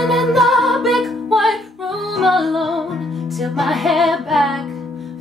Sitting in the big white room alone. Tilt my head back,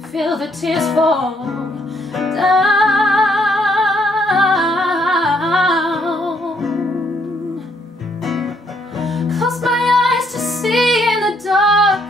feel the tears fall down. Close my eyes to see in the dark.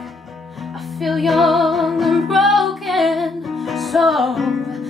I feel young and broken So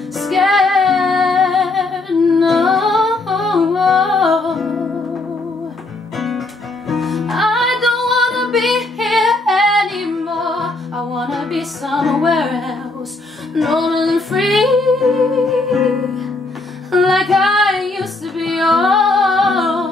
scared, somewhere else, known and free, like I used to be. Oh,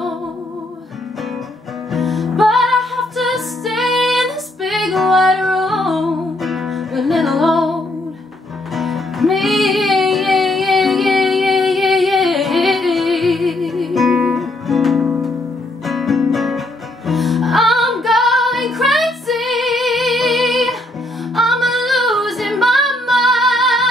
but I have to stay in this big white room with little old me.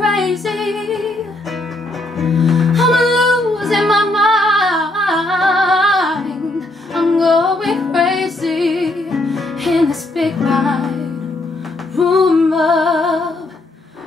Crazy. I'm losing my mind. I'm going crazy In this big wide room of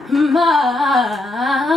mine